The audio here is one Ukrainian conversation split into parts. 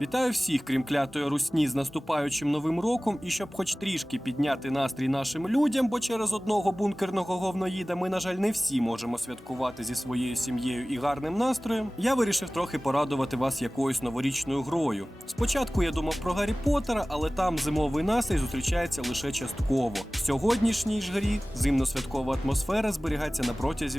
Вітаю всіх, крім клятої русні, з наступаючим новим роком, і щоб хоч трішки підняти настрій нашим людям, бо через одного бункерного говноїда ми, на жаль, не всі можемо святкувати зі своєю сім'єю і гарним настроєм. Я вирішив трохи порадувати вас якоюсь новорічною грою. Спочатку я думав про Гаррі Поттера, але там зимовий настрій зустрічається лише частково. В сьогоднішній ж грі зимно-святкова атмосфера зберігається на протязі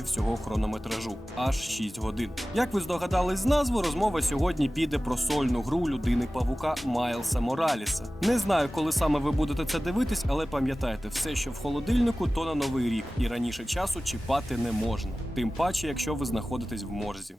всього хронометражу аж 6 годин. Як ви здогадались з назви, розмова сьогодні піде про сольну гру людини павука Майлса Мораліса. Не знаю, коли саме ви будете це дивитись, але пам'ятайте, все, що в холодильнику, то на новий рік, і раніше часу чіпати не можна. Тим паче, якщо ви знаходитесь в морзі.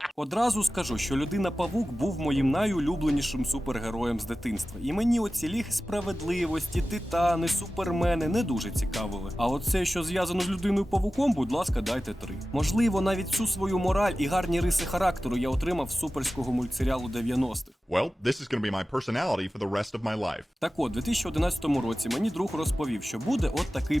Одразу скажу, що людина Павук був моїм найулюбленішим супергероєм з дитинства, і мені оці ліги справедливості, титани, супермени не дуже цікавили. А оце, що зв'язано з людиною павуком, будь ласка, дайте три. Можливо, навіть всю свою мораль і гарні риси характеру я отримав з суперського мультсеріалу 90-х. Well, this is to be my personality for the rest of my life. Так от, у 2011 році мені друг розповів, що буде от такий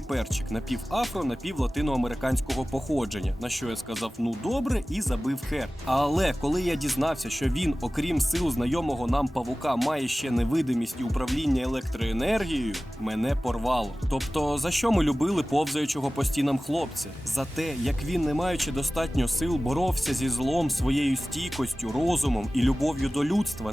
перчик напів-афро, напів-латиноамериканського походження. На що я сказав, ну добре, і забив хер. Але коли я дізнався, що він, окрім сил знайомого нам павука, має ще невидимість і управління електроенергією, мене порвало. Тобто, за що ми любили повзаючого по стінам хлопця? За те, як він, не маючи достатньо сил, боровся зі злом своєю стійкостю, розумом і любов'ю до людства,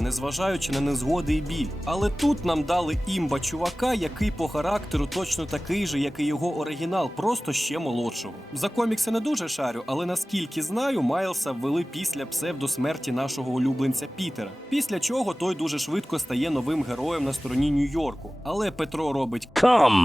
незважаючи на незгоди і біль. Але тут нам дали імба чувака, який по характеру точно такий же, як і його оригінал, просто ще молодшого. За комікси не дуже шарю, але наскільки знаю, Майлса ввели після псевдосмерті нашого улюбленця Пітера. Після чого той дуже швидко стає новим героєм на стороні Нью-Йорку. Але Петро робить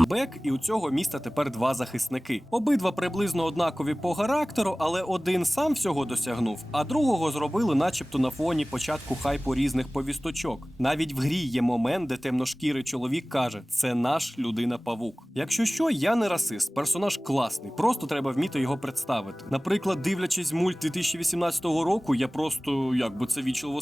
бек, і у цього міста тепер два захисники. Обидва приблизно однакові по характеру, але один сам всього досягнув, а другого зробили, начебто, на фоні початку хайпу різних повісточок. Навіть в грі є момент, де темношкірий чоловік каже: це наш людина павук. Якщо що, я не расист, персонаж класний, просто треба вміти його представити. Наприклад, дивлячись мульт 2018 року, я просто, як би це вічливо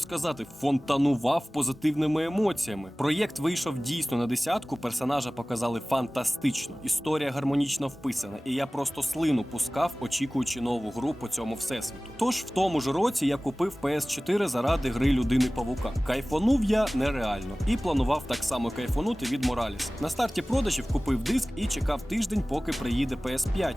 сказати, фонтанував позитивними емоціями. Проєкт вийшов дійсно на десятку, персонажа показали фантастично. Історія гармонічно вписана, і я просто слину пускав, очікуючи нову гру по цьому всесвіту. Тож в тому ж році я купив PS4 заради гри людини павука. Кайфонув я нереально і планував так само кайфонути від Мораліс. На старті продажів купив диск і чекав тиждень, поки приїде PS5,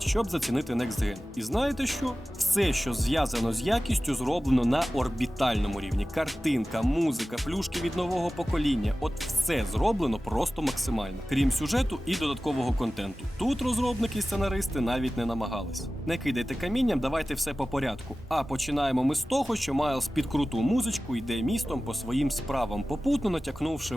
щоб зацінити Next Gen. І знаєте що? Все, що зв'язано з якістю, зроблено на орбітальному рівні. Картинка, музика, плюшки від нового покоління. От все зроблено просто максимально, крім сюжету і додаткового контенту. Тут розробники і сценаристи навіть не намагались. Не кидайте камінням, давайте все по порядку. А починаємо ми з того, що Майлз під круту музичку йде містом по своїм справам, попутно натякнувши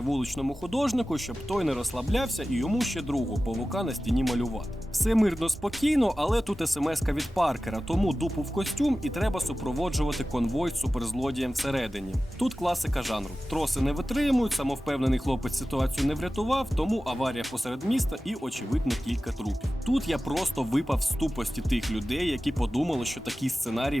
вуличному художнику, щоб той не розслаблявся і йому ще другу павука на стіні малювати. Все мирно спокійно, але тут смс-ка від Паркера, тому дупу в костюм і треба супроводжувати конвой з суперзлодієм всередині. Тут класика жанру. Троси не витримують, самовпевнений хлопець ситуацію не врятував, тому аварія посеред міста і, очевидно, кілька трупів. Тут я просто випав з тупості тих людей, які подумали, що такий сценарій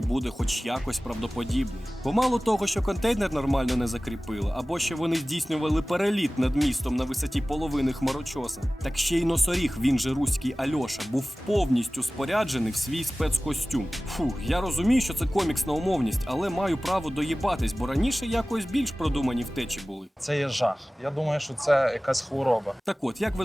буде хоч якось правдоподібний. Бо мало того, що контейнер нормально не закріпили, або що вони здійснювали переліт над містом на висоті половини хмарочоса, так ще й носоріг, він же руський Альоша, був повністю споряджений в свій спецкостюм. Фух, я розумію, що це коміксна умовність, але маю право доїбатись, бо раніше якось більш продумані втечі були. Це є жах. Я думаю, що це якась хвороба. Так от, як ви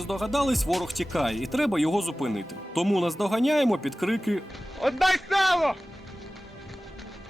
здогадались, ворог тікає, і треба його зупинити. Тому нас доганяємо під крики Отдай сало!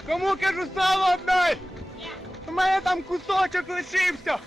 Кому кажу сало отдай? У мене там кусочок лишився.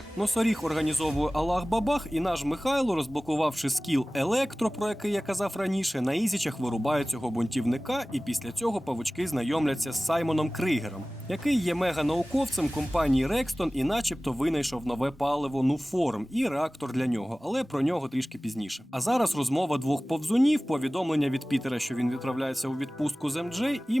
Носоріг організовує Аллах Бабах, і наш Михайло, розблокувавши скіл Електро, про який я казав раніше, на ізічах вирубає цього бунтівника, і після цього павучки знайомляться з Саймоном Кригером, який є мега-науковцем компанії Рекстон і начебто винайшов нове паливо Нуформ і реактор для нього, але про нього трішки пізніше. А зараз розмова двох повзунів, повідомлення від Пітера, що він відправляється у відпустку з МД, і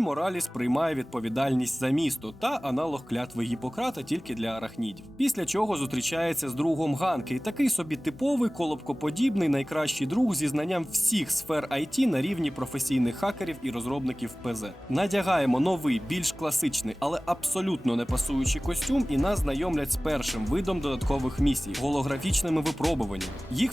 Мораліс приймає відповідальність за місто та аналог клятви Гіппократа тільки для арахнідів. Після чого зустрічається зустрічається з другом Ганки, такий собі типовий колобкоподібний найкращий друг зі знанням всіх сфер IT на рівні професійних хакерів і розробників ПЗ. Надягаємо новий, більш класичний, але абсолютно не пасуючий костюм, і нас знайомлять з першим видом додаткових місій голографічними випробуваннями. Їх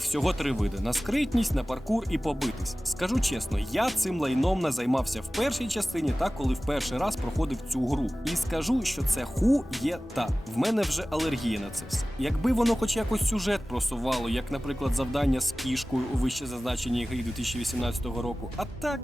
всього три види: на скритність, на паркур і побитись. Скажу чесно, я цим лайном не займався в першій частині, та коли в перший раз проходив цю гру. І скажу, що це ху є та. В мене вже алергія на це все. Якби воно хоч якось сюжет просувало, як, наприклад, завдання з кішкою у вище зазначеній грі 2018 року. А так.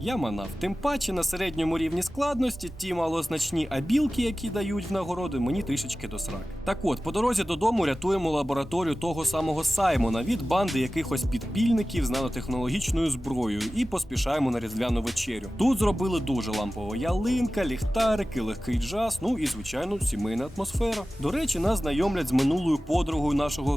Я манав. Тим паче на середньому рівні складності ті малозначні абілки, які дають в нагороди, мені трішечки до срак. Так от, по дорозі додому рятуємо лабораторію того самого Саймона від банди якихось підпільників з нанотехнологічною зброєю і поспішаємо на різдвяну вечерю. Тут зробили дуже лампова ялинка, ліхтарики, легкий джаз, ну і звичайно сімейна атмосфера. До речі, нас знайомлять з минулою подругою нашого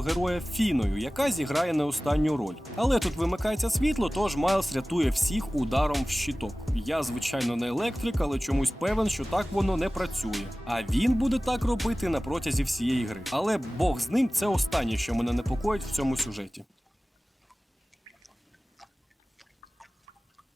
героя Фіною, яка зіграє не останню роль. Але тут вимикається світло, тож Майлз рятує всіх ударом в щиток. Я, звичайно, не електрик, але чомусь певен, що так воно не працює. А він буде так робити на протязі всієї гри. Але Бог з ним це останнє, що мене непокоїть в цьому сюжеті.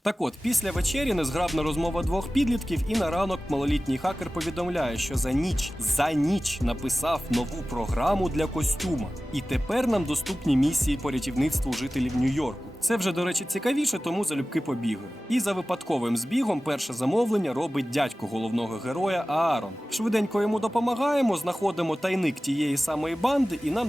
Так от, після вечері незграбна розмова двох підлітків, і на ранок малолітній хакер повідомляє, що за ніч за ніч написав нову програму для костюма. І тепер нам доступні місії по рятівництву жителів Нью-Йорку. Це вже, до речі, цікавіше, тому залюбки побігаю. І за випадковим збігом перше замовлення робить дядько головного героя Аарон. Швиденько йому допомагаємо, знаходимо тайник тієї самої банди, і нам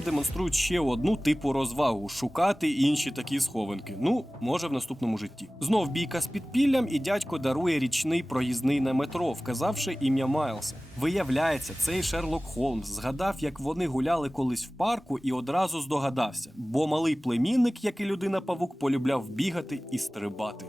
демонструють ще одну типу розвагу шукати інші такі схованки. Ну, може, в наступному житті. Знов бійка з підпіллям, і дядько дарує річний проїзний на метро, вказавши ім'я Майлса. Виявляється, цей Шерлок Холмс згадав, як вони гуляли колись в парку, і одразу здогадався, бо малий племінник, як і людина павук, полюбляв бігати і стрибати.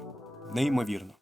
Неймовірно.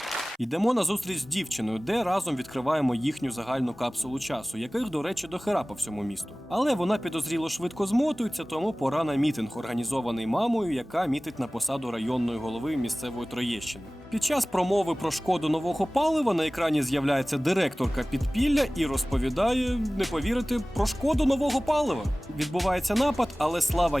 Йдемо на зустріч з дівчиною, де разом відкриваємо їхню загальну капсулу часу, яких, до речі, дохера по всьому місту. Але вона підозріло швидко змотується, тому пора на мітинг, організований мамою, яка мітить на посаду районної голови місцевої Троєщини. Під час промови про шкоду нового палива на екрані з'являється директорка підпілля і розповідає, не повірите, про шкоду нового палива. Відбувається напад, але слава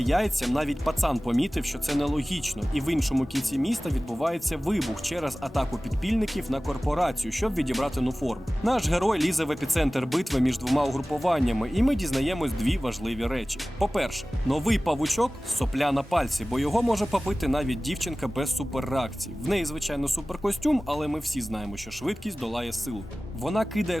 яйцям, навіть пацан помітив, що це нелогічно, і в іншому кінці міста відбувається вибух через атаку підпільників на корпорацію, щоб відібрати нуформ. Наш герой лізе в епіцентр битви між двома угрупуваннями, і ми дізнаємось дві важливі речі. По-перше, новий павучок сопля на пальці, бо його може побити навіть дівчинка без суперреакцій. В неї, звичайно, суперкостюм, але ми всі знаємо, що швидкість долає силу. Вона кидає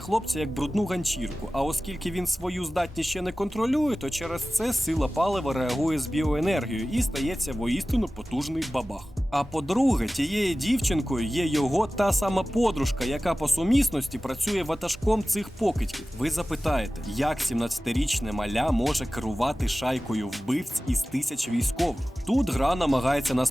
хлопця як брудну ганчірку. А оскільки він свою здатність ще не контролює, то через це сила палива реагує з біоенергією і стається воістину потужний бабах. А по-друге, тією дівчинкою є його та сама подружка, яка по сумісності працює ватажком цих покидьків. Ви запитаєте, як 17-річне маля може керувати шайкою вбивць із тисяч військових? Тут гра намагається нас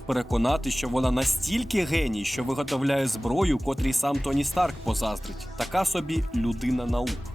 переконати, що вона настільки геній, що виготовляє зброю, котрій сам Тоні Старк позаздрить. Така собі людина наук.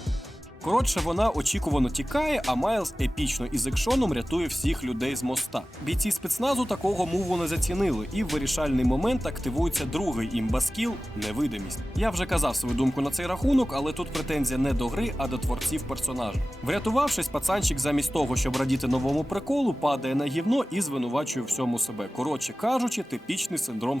Коротше, вона очікувано тікає, а Майлз епічно із екшоном рятує всіх людей з моста. Бійці спецназу такого муву не зацінили, і в вирішальний момент активується другий імбаскіл невидимість. Я вже казав свою думку на цей рахунок, але тут претензія не до гри, а до творців персонажа. Врятувавшись, пацанчик замість того, щоб радіти новому приколу, падає на гівно і звинувачує всьому себе. Коротше кажучи, типічний синдром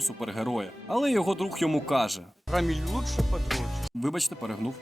супергероя. Але його друг йому каже: Рамиль, лучше подрочь. Вибачте, перегнув.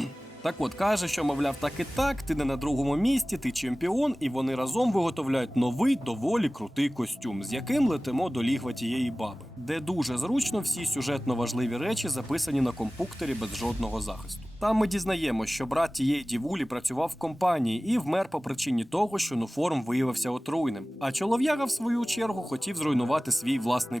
Так от каже, що мовляв, так і так, ти не на другому місці, ти чемпіон, і вони разом виготовляють новий доволі крутий костюм, з яким летимо до лігва тієї баби, де дуже зручно всі сюжетно важливі речі записані на компуктері без жодного захисту. Там ми дізнаємося, що брат тієї дівулі працював в компанії і вмер по причині того, що Нуформ виявився отруйним. А чолов'яга, в свою чергу, хотів зруйнувати свій власний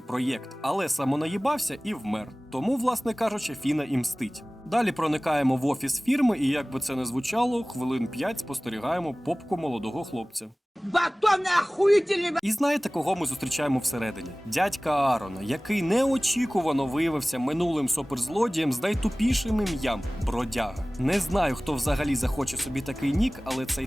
проєкт, але самонаїбався і вмер. Тому, власне кажучи, Фіна і мстить. Далі проникаємо в офіс фірми, і як би це не звучало, хвилин 5 спостерігаємо попку молодого хлопця. Батоны охуительные, І знаєте, кого ми зустрічаємо всередині? Дядька Аарона, який неочікувано виявився минулим суперзлодієм з найтупішим ім'ям бродяга. Не знаю, хто взагалі захоче собі такий нік, але цей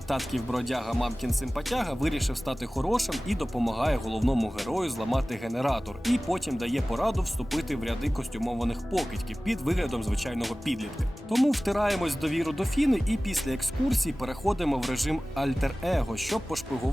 татків бродяга мамкін симпатяга вирішив стати хорошим і допомагає головному герою зламати генератор, і потім дає пораду вступити в ряди костюмованих покидьків під виглядом звичайного підлітка. Тому втираємось довіру до Фіни і після екскурсії переходимо в режим альтер-его, щоб пошпигувати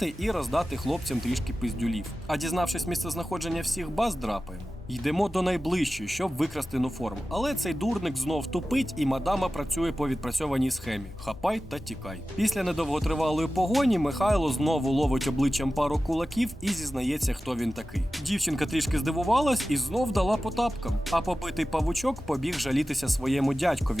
і роздати хлопцям трішки пиздюлів. А дізнавшись місце знаходження всіх баз, драпаємо. Йдемо до найближчої, щоб викрасти форму. Але цей дурник знов тупить, і мадама працює по відпрацьованій схемі: хапай та тікай. Після недовготривалої погоні Михайло знову ловить обличчям пару кулаків і зізнається, хто він такий. Дівчинка трішки здивувалась і знов дала по тапкам. А побитий павучок побіг жалітися своєму дядькові,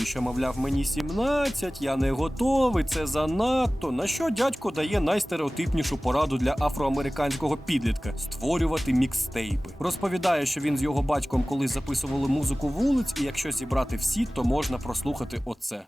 що мовляв мені 17, я не готовий, це занадто. На що дядько дає найстереотипнішу пораду для афроамериканського підлітка створювати мікстейпи. Розповідає, що він з його батьком колись записували музику вулиць, і якщо зібрати всі, то можна прослухати оце.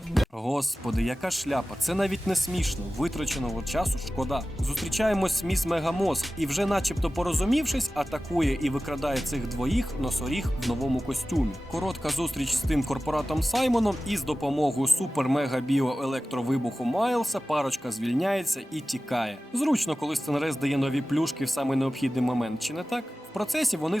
Господи, яка шляпа! Це навіть не смішно. Витраченого часу шкода. Зустрічаємось міс Мегамозг і вже, начебто порозумівшись, атакує і викрадає цих двоїх носоріг в новому костюмі. Коротка зустріч з тим корпоратом Саймоном, і з допомогою супер мега біо електровибуху Майлса парочка звільняється і тікає. Зручно, коли сценарист дає нові плюшки в самий необхідний момент, чи не так? В процесі вони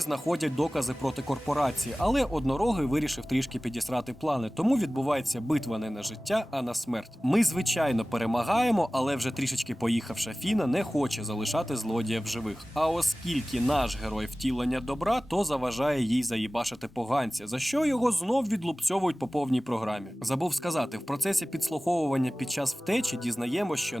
знаходять докази проти корпорації, але однорогий вирішив трішки підісрати плани, тому відбувається битва не на життя, а на смерть. Ми, звичайно, перемагаємо, але вже трішечки поїхавша Фіна не хоче залишати злодія в живих. А оскільки наш герой втілення добра, то заважає їй заїбашити поганця, за що його знов відлупцьовують по повній програмі. Забув сказати, в процесі підслуховування під час втечі дізнаємо, що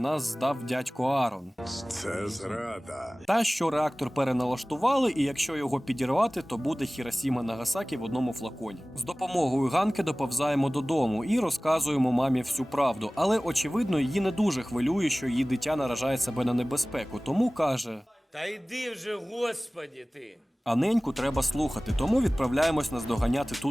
нас здав дядько Арон. Це зрада. Та що реактор переналаштували, і якщо його підірвати, то буде Хіросіма Нагасакі в одному флаконі. З допомогою Ганки доповзаємо додому і розказуємо мамі всю правду, але очевидно її не дуже хвилює, що її дитя наражає себе на небезпеку, тому каже. Та йди вже, господі ти. А неньку треба слухати, тому відправляємось наздоганяти ту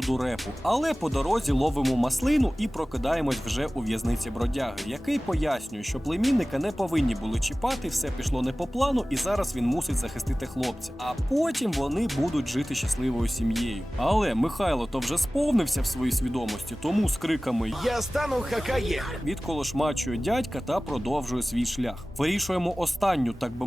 дурепу. Але по дорозі ловимо маслину і прокидаємось вже у в'язниці бродяги, який пояснює, що племінника не повинні були чіпати, все пішло не по плану, і зараз він мусить захистити хлопця. А потім вони будуть жити щасливою сім'єю. Але Михайло то вже сповнився в своїй свідомості, тому з криками Я стану хакає. відколошмачує дядька та продовжує свій шлях. Вирішуємо останню, так би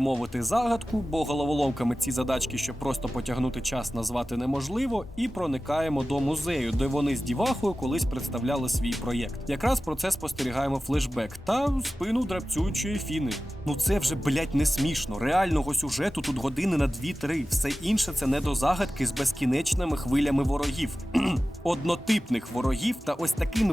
мовити, загадку, бо головоломками ці задачки, що просто потягнути час назвати неможливо, і проникаємо до музею, де вони з дівахою колись представляли свій проєкт. Якраз про це спостерігаємо флешбек та спину драбцюючої фіни. Ну це вже блять не смішно. Реального сюжету тут години на 2-3. Все інше це не до загадки з безкінечними хвилями ворогів. однотипних ворогів та ось такими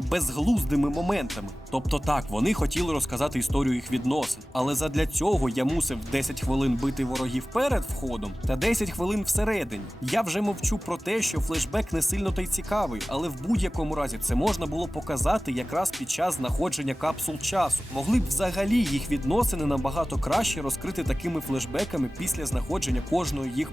безглуздими моментами. Тобто так, вони хотіли розказати історію їх відносин, але задля цього я мусив 10 хвилин бити ворогів перед входом та 10 хвилин всередині. Я вже мовчу про те, що флешбек не сильно та й цікавий, але в будь-якому разі це можна було показати якраз під час знаходження капсул часу. Могли б взагалі їх відносини набагато краще розкрити такими флешбеками після знаходження кожної їх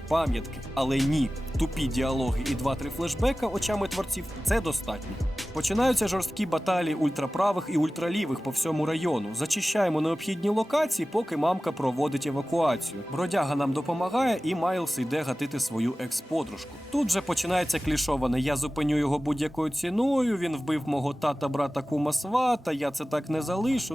пам'ятки. Але ні, тупі діалоги і 2-3 флешбека очами творців це достатньо. Починаються жорсткі баталії ультраправих і ультралівих по всьому району. Зачищаємо необхідні локації, поки мамка проводить евакуацію. Бродяга нам допомагає, і Майлз йде гатити свою екс-подружку. Тут же починається клішоване: я зупиню його будь-якою ціною. Він вбив мого тата, брата, кума свата, я це так не залишу,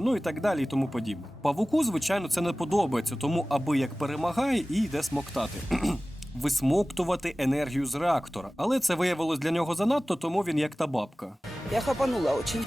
ну і так далі, і тому подібне. Павуку, звичайно, це не подобається, тому аби як перемагає і йде смоктати. Висмоктувати енергію з реактора, але це виявилось для нього занадто, тому він як та бабка. Я хапанула очень.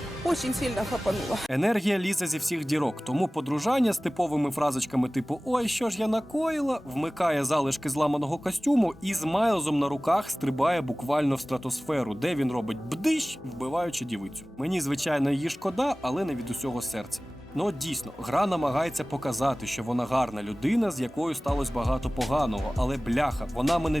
Очень сильно хапанула. Енергія лізе зі всіх дірок, тому подружання з типовими фразочками типу Ой, що ж я накоїла, вмикає залишки зламаного костюму і з Майлзом на руках стрибає буквально в стратосферу, де він робить бдищ, вбиваючи дівицю. Мені, звичайно, її шкода, але не від усього серця. Ну дійсно, гра намагається показати, що вона гарна людина, з якою сталося багато поганого, але бляха, вона мене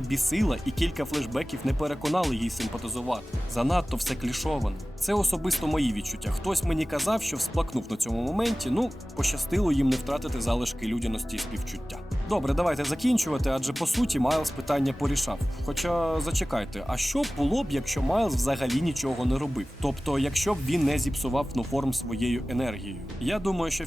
бісила, і кілька флешбеків не переконали їй симпатизувати. Занадто все клішоване. Це особисто мої відчуття. Хтось мені казав, що всплакнув на цьому моменті. Ну, пощастило їм не втратити залишки людяності і співчуття. Добре, давайте закінчувати, адже по суті Майлз питання порішав. Хоча зачекайте, а що було б, якщо Майлз взагалі нічого не робив? Тобто, якщо б він не зіпсував Нуформ своєю енергією? Я думаю, що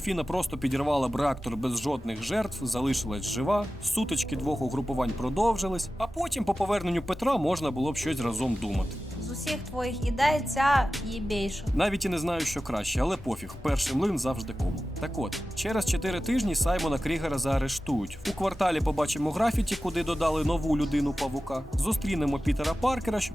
Фіна просто підірвала б реактор без жодних жертв, залишилась жива, сутички двох угрупувань продовжились, а потім по поверненню Петра можна було б щось разом думати. Усіх твоїх ідей ця єбейша. Навіть і не знаю, що краще, але пофіг, перший млин завжди кому. Так от, через 4 тижні Саймона Крігера заарештують. У кварталі побачимо графіті, куди додали нову людину павука. Зустрінемо Пітера Паркера, що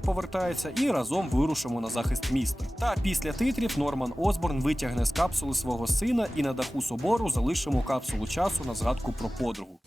повертається, і разом вирушимо на захист міста. Та після титрів Норман Осборн витягне з капсули свого сина і на даху собору залишимо капсулу часу на згадку про подругу.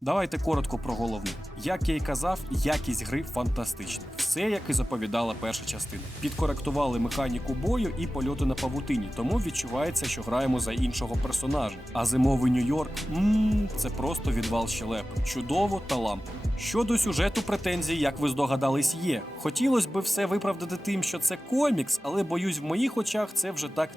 Давайте коротко про головне. Як я й казав, якість гри фантастична. Все, як і заповідала перша частина. Підкоректували механіку бою і польоту на павутині, тому відчувається, що граємо за іншого персонажа. А зимовий Нью-Йорк мм, це просто відвал щелепи. Чудово та лампово. Щодо сюжету претензій, як ви здогадались, є. Хотілося б все виправдати тим, що це комікс, але боюсь, в моїх очах це вже так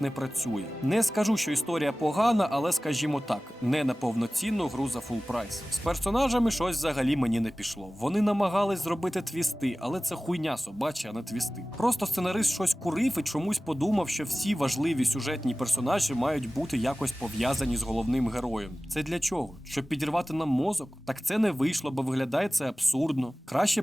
не працює. Не скажу, що історія погана, але скажімо так, не на повноцінну гру за фул прайс. Персонажами щось взагалі мені не пішло. Вони намагались зробити твісти, але це хуйня собача, а не твісти. Просто сценарист щось курив і чомусь подумав, що всі важливі сюжетні персонажі мають бути якось пов'язані з головним героєм. Це для чого? Щоб підірвати нам мозок? Так це не вийшло, бо виглядає це абсурдно. Краще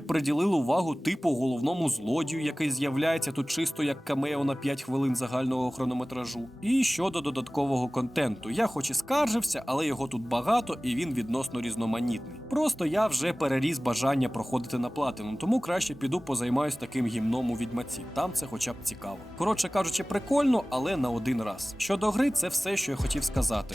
приділили увагу типу головному злодію, який з'являється тут чисто як камео на 5 хвилин загального хронометражу. І щодо додаткового контенту, я хоч і скаржився, але його тут багато і він відносно різноманітний. Просто я вже переріс бажання проходити на платину, тому краще піду позаймаюсь таким гімном у відьмаці. Там це хоча б цікаво. Коротше кажучи, прикольно, але на один раз. Щодо гри, це все, що я хотів сказати,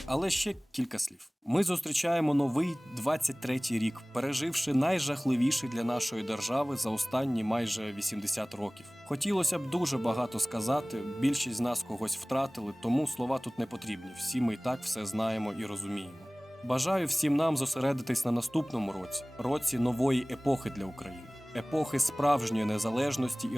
але ще кілька слів. Ми зустрічаємо новий 23-й рік, переживши найжахливіший для нашої держави за останні майже 80 років. Хотілося б дуже багато сказати. Більшість з нас когось втратили, тому слова тут не потрібні. Всі ми і так все знаємо і розуміємо. Бажаю всім нам зосередитись на наступному році, році нової епохи для України, епохи справжньої незалежності і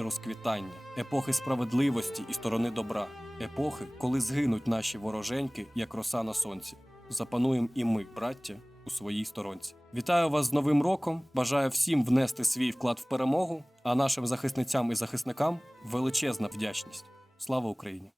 розквітання, епохи справедливості і сторони добра, епохи, коли згинуть наші вороженьки, як роса на сонці. Запануємо і ми, браття, у своїй сторонці. Вітаю вас з Новим роком! Бажаю всім внести свій вклад в перемогу, а нашим захисницям і захисникам величезна вдячність. Слава Україні!